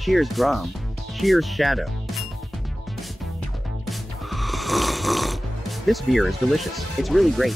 Cheers Grom. Cheers Shadow. This beer is delicious. It's really great.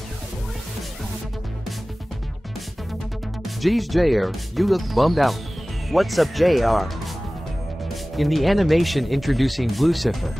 Geez JR, you look bummed out. What's up JR? In the animation introducing Blucifer,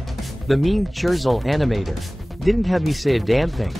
the mean Churzel animator didn't have me say a damn thing.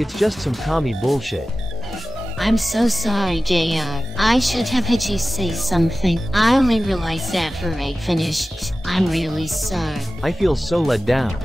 It's just some commie bullshit. I'm so sorry, JR. I should have had you say something. I only realized after I finished. I'm really sorry. I feel so let down.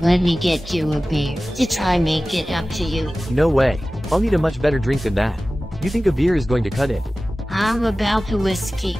Let me get you a beer to try make it up to you. No way. I'll need a much better drink than that. You think a beer is going to cut it? How about the whiskey?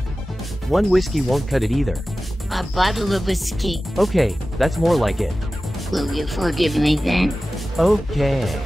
One whiskey won't cut it either. A bottle of whiskey. Okay, that's more like it. Will you forgive me then? Okay.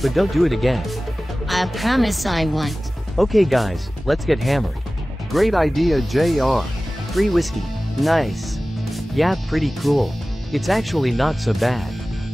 But don't do it again. I promise I won't. Okay guys, let's get hammered. Great idea JR. Free whiskey. Nice. Yeah, pretty cool. It's actually not so bad.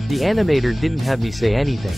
The animator didn't have me say anything.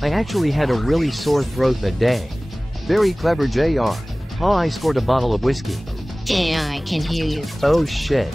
I actually had a really sore throat that day. Very clever JR. Ha I scored a bottle of whiskey. JR, I can hear you. Oh shit.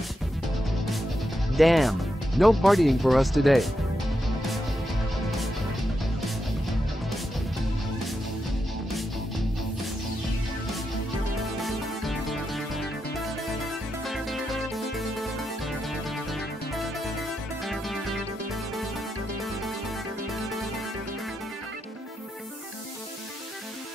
Damn. No partying for us today.